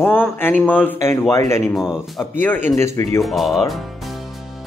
Farm animals and wild animals appear in this video are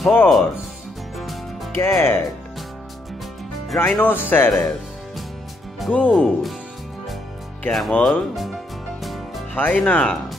horse, cat, rhinoceros, goose, camel, hyena,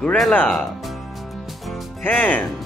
gorilla, hen,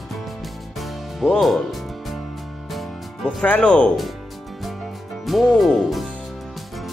bull, buffalo, moose,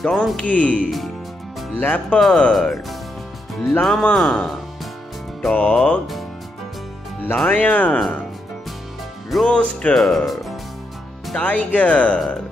donkey, leopard, llama, dog, lion, rooster, tiger,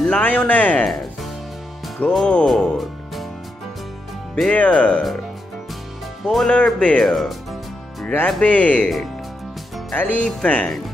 lioness, goat, bear, polar bear, rabbit, elephant.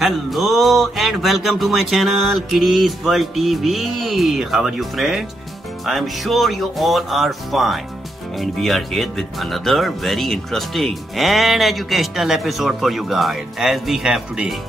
Hello and welcome to my channel Kidiez World TV. How are you friends? I am sure you all are fine and we are here with another very interesting and educational episode for you guys as we have today.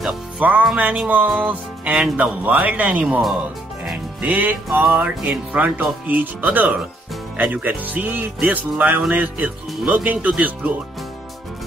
The farm animals and the wild animals. And they are in front of each other. As you can see this lioness is looking to this goat.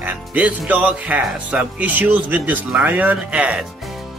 And this dog has some issues with this lion as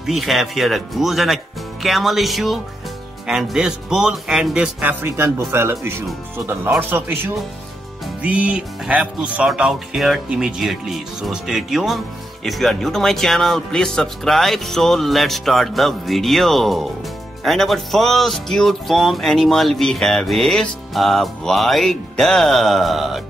we have here a goose and a camel issue and this bull and this African buffalo issue. So the lots of issue we have to sort out here immediately. So stay tuned. If you are new to my channel, please subscribe. So let's start the video. And our first cute farm animal we have is a white duck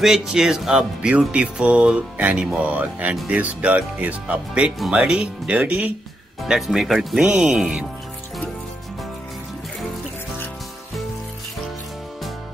which is a beautiful animal and this duck is a bit muddy dirty let's make her clean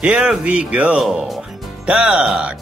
Here we go. Duck.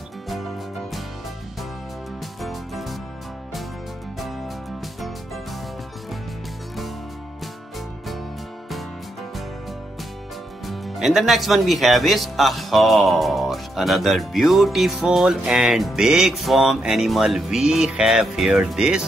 And the next one we have is a horse. Another beautiful and big farm animal we have here. This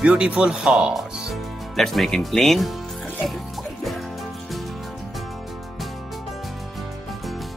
beautiful horse. Let's make him clean.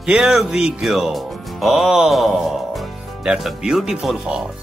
Here we go. Oh, that's a beautiful horse.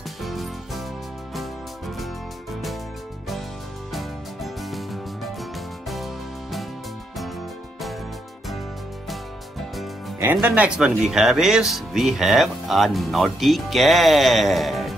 And the next one we have is we have a naughty cat.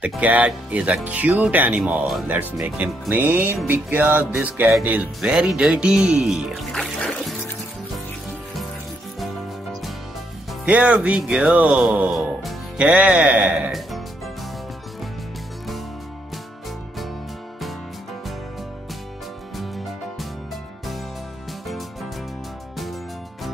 The cat is a cute animal. Let's make him clean because this cat is very dirty. Here we go. Cat.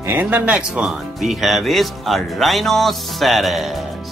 And the next one we have is a rhinoceros,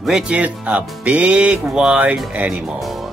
which is a big wild animal.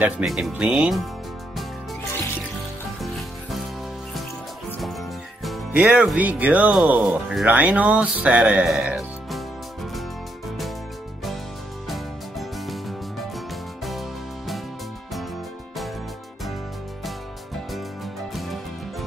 Let's make him clean. Here we go, rhinoceros.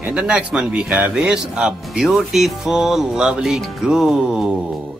And the next one we have is a beautiful, lovely goose.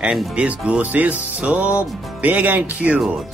And this goose is so big and cute.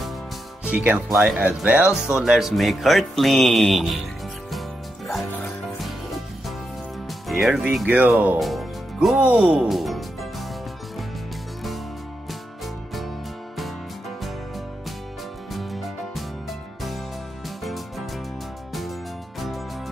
She can fly as well, so let's make her clean. Here we go. Go!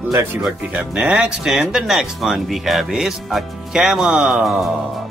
Let's see what we have next. And the next one we have is a camel.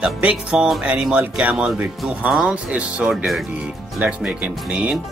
The big farm animal camel with two horns is so dirty. Let's make him clean.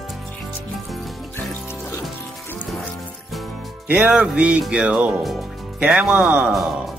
Here we go camel.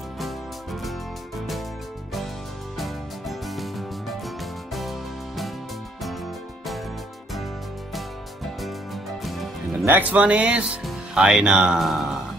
And the next one is hyena.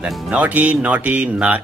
The naughty, naughty na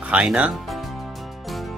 hyena.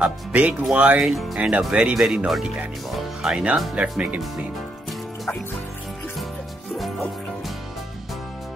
A bit wild and a very, very naughty animal. Hyena, let's make him clean.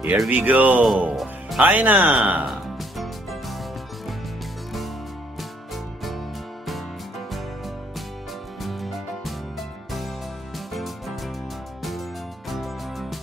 Here we go. Hyena.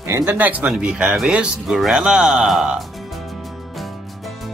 And the next one we have is gorilla,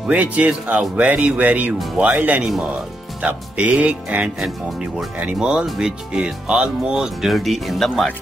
which is a very, very wild animal. The big and an omnivore animal which is almost dirty in the mud.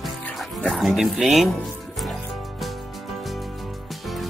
Let's make him clean.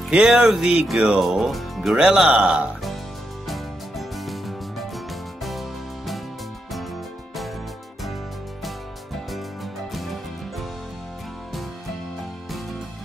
Here we go, gorilla.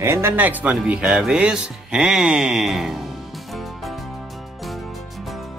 And the next one we have is hand.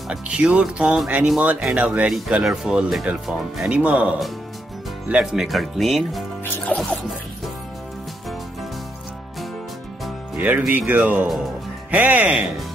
A cute farm animal and a very colorful little farm animal. Let's make her clean. Here we go. Hen.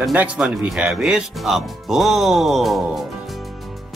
The next one we have is a bull.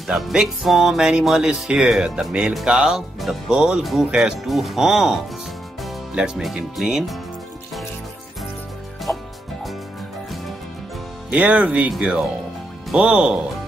The big farm animal is here. The male cow, the bull who has two horns. Let's make him clean. Here we go. Bull.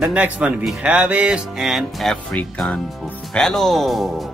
The next one we have is an African buffalo.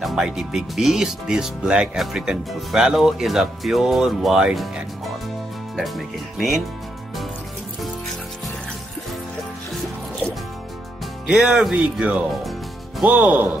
The mighty big beast, this black African buffalo is a pure wild animal. Let's make it clean. Here we go. Bull.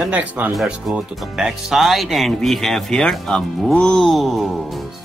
The next one, let's go to the back side and we have here a moose.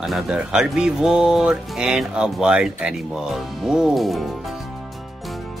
Another herbivore and a wild animal, moose.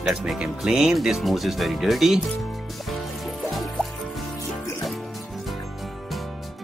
Let's make him clean. This moose is very dirty.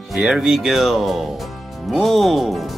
Here we go. Moose.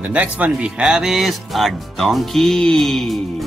And the next one we have is a donkey.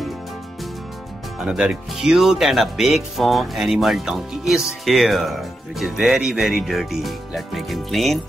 Another cute and a big farm animal donkey is here, which is very, very dirty. Let's make him clean.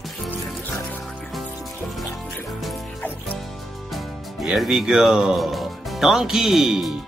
Here we go. Donkey.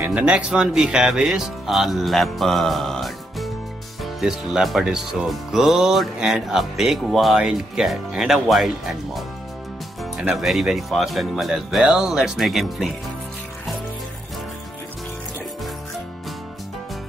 And the next one we have is a leopard. This leopard is so good and a big wild cat and a wild animal. And a very very fast animal as well. Let's make him clean.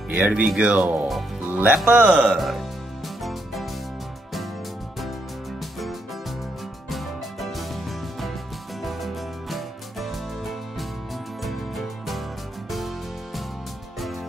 Here we go. Leopard.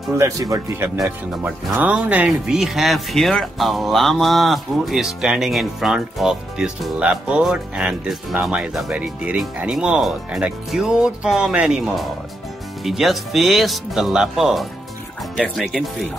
Let's see what we have next in the mud ground. And we have here a llama who is standing in front of this leopard. And this llama is a very daring animal and a cute farm animal. He just faced the leopard. Let's make him clean.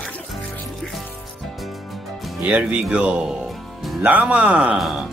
Here we go. Llama.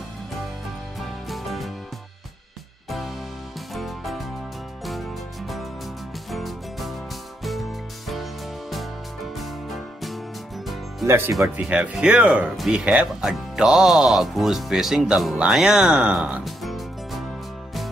Let's see what we have here. We have a dog who is facing the lion.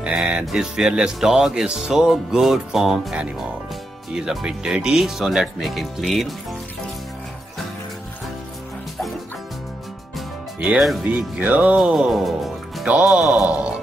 And this fearless dog is so good farm animal. He is a bit dirty, so let's make him clean. Here we go. Dog.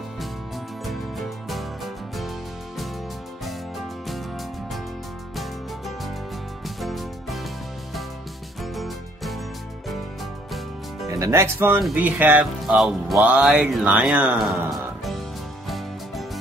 The next one we have a wild lion.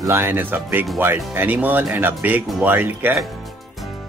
Lion is a big wild animal and a big wild cat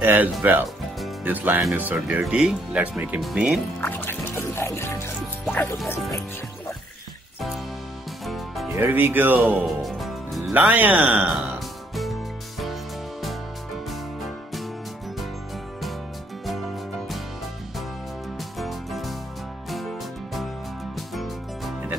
as well. This lion is so dirty. Let's make him clean. Here we go. Lion.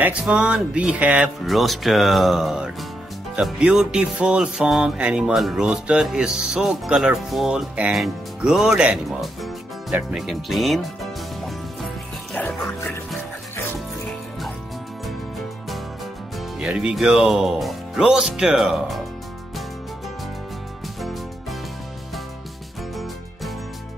Next one we have rooster. The beautiful farm animal rooster is so colorful and good animal. Let's make him clean. Here we go. Rooster.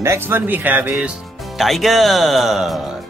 Next one we have is tiger.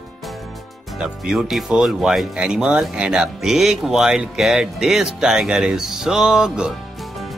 The beautiful wild animal and a big wild cat. This tiger is so good.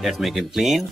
Let's make him clean.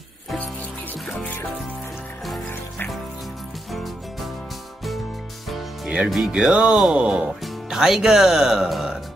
Here we go. Tiger.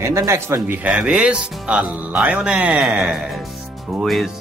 And the next one we have is a lioness who is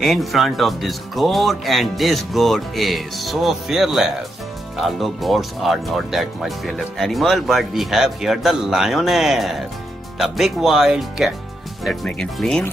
in front of this goat and this goat is so fearless. Although goats are not that much fearless animal but we have here the lioness, the big wild cat. Let's make it clean.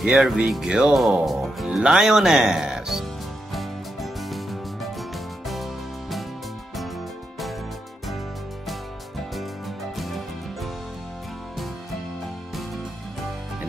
Here we go, lioness.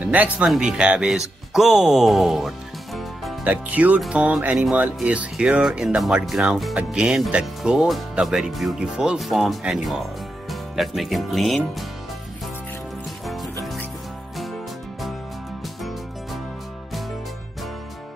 The next one we have is goat. The cute farm animal is here in the mud ground. Again, the goat, the very beautiful farm animal. Let's make him clean.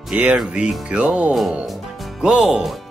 Here we go. Goat.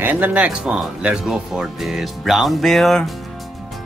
And the next one, let's go for this brown bear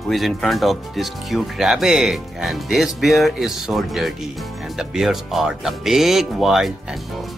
who is in front of this cute rabbit. And this bear is so dirty. And the bears are the big wild animal.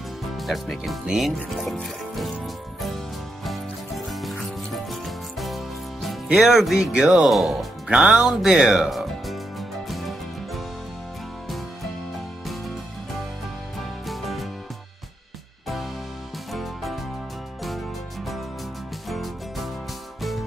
Let's make him clean. Here we go, brown bear.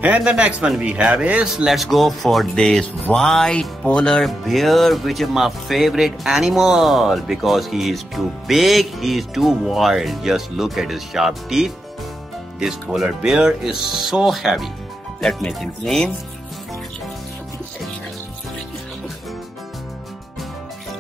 And the next one we have is let's go for this white polar bear, which is my favorite animal because he is too big, he is too wild. Just look at his sharp teeth. This polar bear is so heavy. Let's make him clean.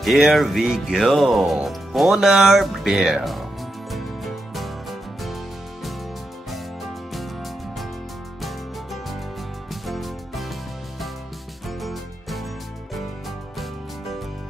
Here we go, polar bear.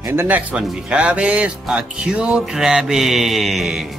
And the next one we have is a cute rabbit.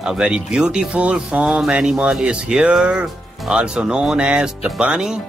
A very beautiful farm animal is here, also known as the bunny.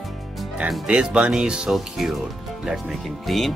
And this bunny is so cute. Let's make him clean.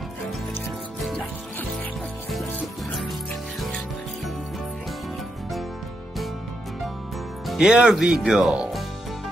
Here we go.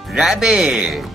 Rabbit.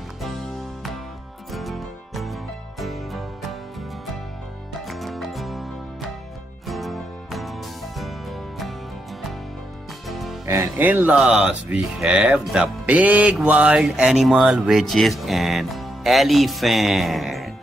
In last, we have the big wild animal, which is an elephant.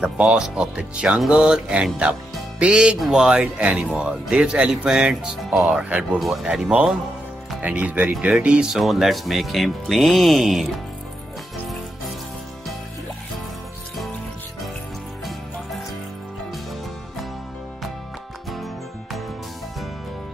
The boss of the jungle and the big wild animal. These elephants are herbivore animal and he's very dirty, so let's make him clean.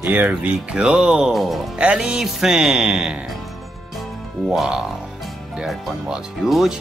Here we go. Elephant. Wow, that one was huge.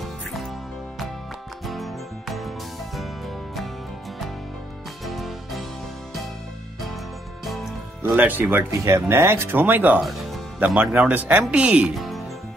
Let's see what we have next. Oh my god, the mud ground is empty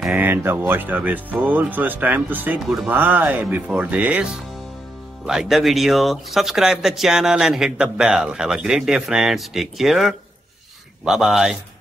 and the washtub is full, so it's time to say goodbye. Before this, like the video, subscribe the channel and hit the bell. Have a great day friends. Take care. 拜拜